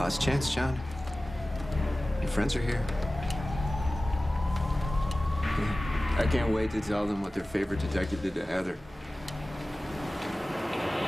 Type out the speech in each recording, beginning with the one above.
Last chance, John. Your friends are here. Yeah. I can't wait to tell them what their favorite detective did to Heather.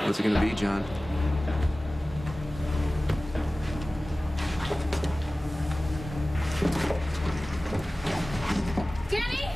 What's it gonna be, John? Danny!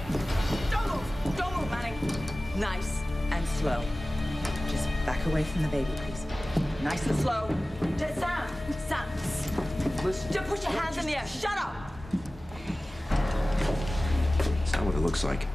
Don't move! Don't move, Manning. Nice and slow. Just back away from the baby, please. Nice and slow. J- Sam! Sam! Listen. Just put your hands in the air. Shut up! It's not what it looks like.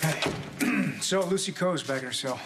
Hey. so, Lucy Coe's back in her cell.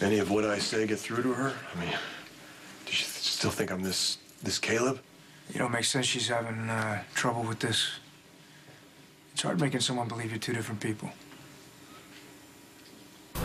Any of what I say get through to her? I mean, does she still think I'm this this Caleb? You know, it makes sense she's having uh, trouble with this. It's hard making someone believe you're two different people. You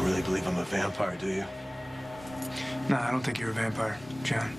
really believe I'm a vampire, do you? No, I don't think you're a vampire, John.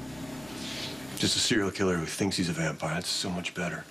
Just a serial killer who thinks he's a vampire. That's so much better.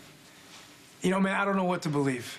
You know, man, I don't know what to believe.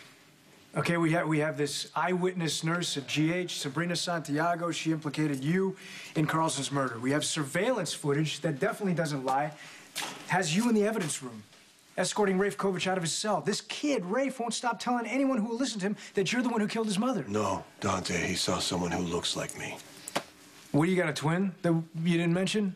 Okay, we have we have this eyewitness nurse at GH, Sabrina Santiago. She implicated you in Carlson's murder. We have surveillance footage that definitely doesn't lie. Has you in the evidence room, escorting Rafe Kovich out of his cell. This kid, Rafe, won't stop telling anyone who will listen to him that you're the one who killed his mother. No, Dante, he saw someone who looks like me. What do you got a twin that you didn't mention?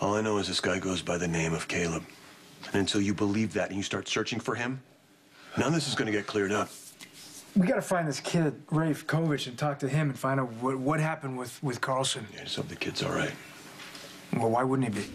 All I know is this guy goes by the name of Caleb. And until you believe that and you start searching for him, none of this is going to get cleared up. We got to find this kid, Rafe Kovich, and talk to him and find out what, what happened with, with Carlson. Yeah, just hope the kid's all right. Well, why wouldn't he be?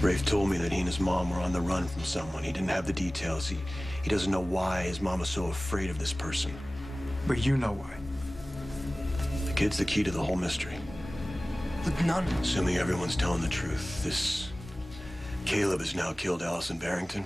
Rafe told me that he and his mom were on the run from someone. He didn't have the details. He, he doesn't know why his mom was so afraid of this person. But you know why. The kid's the key to the whole mystery. But none. Assuming everyone's telling the truth, this Caleb has now killed Allison Barrington,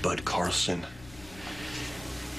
Bud Carlson.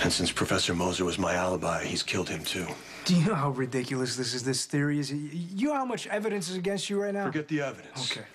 And since Professor Moser was my alibi, he's killed him too. Do you know how ridiculous this is? This theory is. You know how much evidence is against you right now? Forget the evidence. Okay.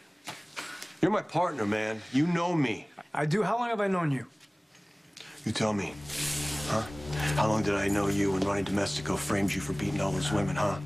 You're my partner, man. You know me. I do. How long have I known you? You tell me. Huh? How long did I know you when Ronnie Domestico framed you for beating all those women, huh?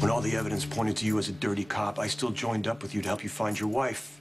When all the evidence pointed to you as a dirty cop, I still joined up with you to help you find your wife.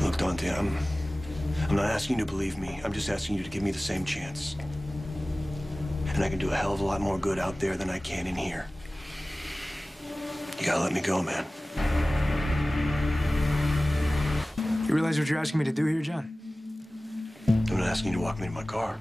Look, Dante, I'm... I'm not asking you to believe me. I'm just asking you to give me the same chance. And I can do a hell of a lot more good out there than I can in here. You gotta let me go, man. You realize what you're asking me to do here, John? I'm not asking you to walk me to my car.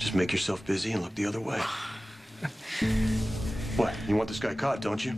Just make yourself busy and look the other way. what? You want this guy caught, don't you?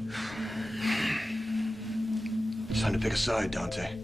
It's time to pick a side, Dante.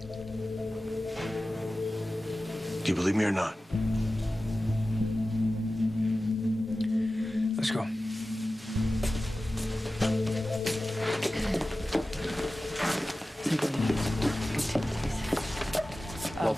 Do you believe me or not? Let's go.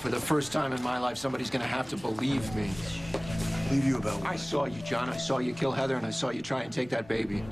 For the first time in my life, somebody's gonna have to believe me. Believe you about what? I saw you, John. I saw you kill Heather, and I saw you try and take that baby.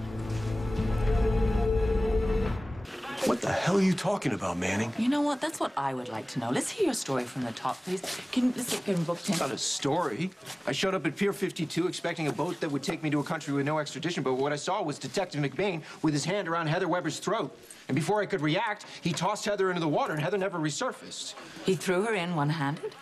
What the hell are you talking about, Manning? You know what? That's what I would like to know. Let's hear your story from the top, please. Can let's get him booked in. It's not a story. I showed up at Pier 52 expecting a boat that would take me to a country with no extradition, but what I saw was Detective McBain with his hand around Heather Webber's throat. And before I could react, he tossed Heather into the water, and Heather never resurfaced. He threw her in one-handed.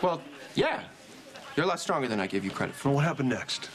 Well, yeah. You're a lot stronger than I gave you credit for. Well, what happened next?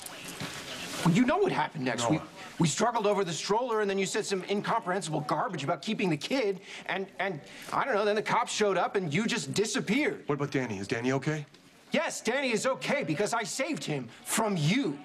Well, you know what happened next. No. We, we struggled over the stroller, and then you said some incomprehensible garbage about keeping the kid, and, and I don't know, then the cops showed up, and you just disappeared. What about Danny? Is Danny okay? Yes, Danny is okay because I saved him from you.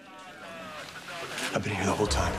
I've been here the whole time.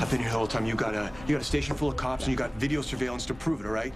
I've been here the whole time. You got a you got a station full of cops and you got video surveillance to prove it, all right?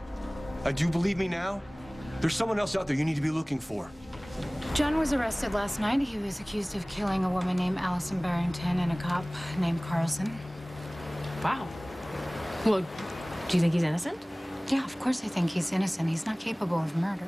Uh, do you believe me now? There's someone else out there you need to be looking for. John was arrested last night. He was accused of killing a woman named Allison Barrington and a cop named Carlson. Wow. Well, do you think he's innocent? Yeah, of course I think he's innocent. He's not capable of murder.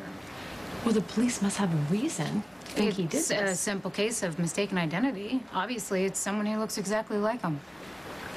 Well, the police must have a reason to think he did It's a simple case of mistaken identity. Obviously, it's someone who looks exactly like him.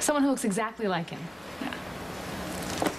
Someone who looks exactly like him.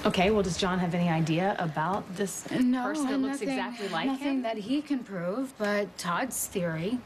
Okay, well, does John have any idea about this No, person that looks nothing, exactly like nothing him? that he can prove, but Todd's theory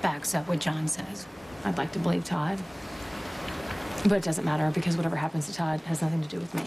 backs up what John says. I'd like to believe Todd. But it doesn't matter because whatever happens to Todd has nothing to do with me.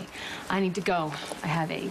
I need to go. I have a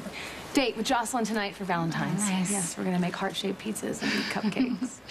date with Josslyn tonight for Valentine's. Nice. Yes, we're gonna make heart-shaped pizzas and eat cupcakes.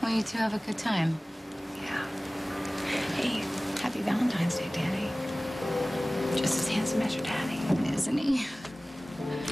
Well, you two have a good time.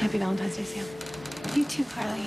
Happy Valentine's Day, Sam. You too, Carly.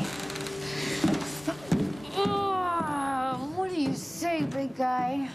Oh, what do you say, big guy?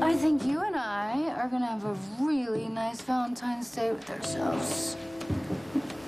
I think you and I are gonna have a really nice Valentine's Day with ourselves.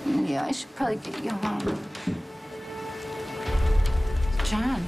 Yeah, I should probably get you home. John.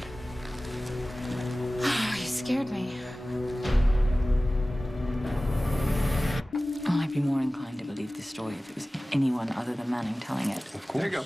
Oh, you scared me. Well, I'd be more inclined to believe this story if it was anyone other than Manning telling it. Of course. There you go.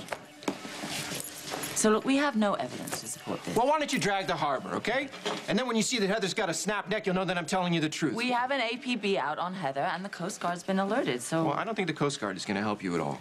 So, look, we have no evidence to support this. Well, why don't you drag the harbor, okay? And then when you see that Heather's got a snap neck, you'll know that I'm telling you the truth. We have an APB out on Heather, and the Coast Guard's been alerted, so. Well, I don't think the Coast Guard is going to help you at all.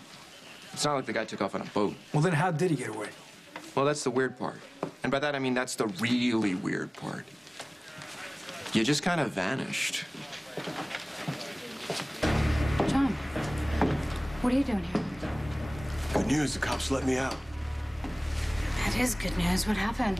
It's not like the guy took off on a boat. Well, then how did he get away? Well, that's the weird part. And by that, I mean that's the really weird part. You just kind of vanished. What are you doing here? Good news, the cops let me out. That is good news. What happened?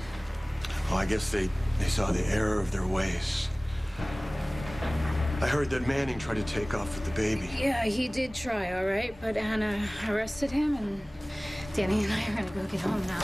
Oh, I guess they, they saw the error of their ways. I heard that Manning tried to take off with the baby. Yeah, he did try, all right, but Anna arrested him, and Danny and I are gonna go get home now.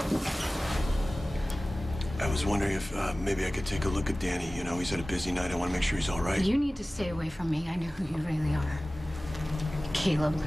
I was wondering if uh, maybe I could take a look at Danny. You know, he's had a busy night. I want to make sure he's all right. You need to stay away from me. I know who you really are. Caleb.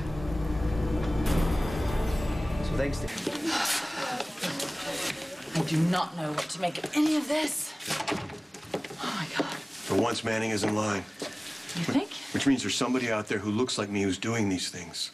So thanks to I do not know what to make of any of this. Oh, my God. For once, Manning is in line. You think? Which means there's somebody out there who looks like me who's doing these things.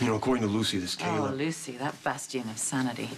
You know, according to Lucy, this Oh, Lucy, that bastion of sanity.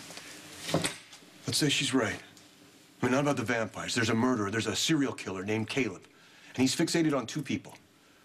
Let's say she's right. I mean, not about the vampires. There's a murderer. There's a serial killer named Caleb. And he's fixated on two people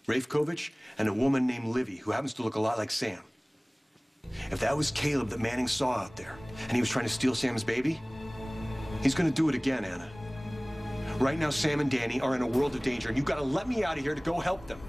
Rafe Kovich and a woman named Livvie, who happens to look a lot like Sam. If that was Caleb that Manning saw out there, and he was trying to steal Sam's baby, he's gonna do it again, Anna. Right now, Sam and Danny are in a world of danger, and you gotta let me out of here to go help them.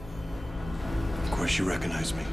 Of course, you recognize me.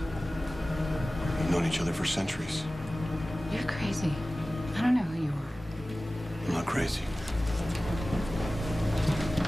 We've known each other for centuries. You're crazy. I don't know who you are. I'm not crazy.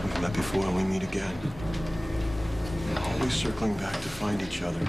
We've met before and we meet again. Always circling back to find each other.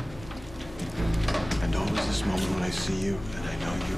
And always this moment when I see you and I know you.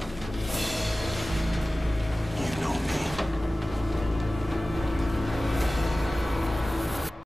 You know me.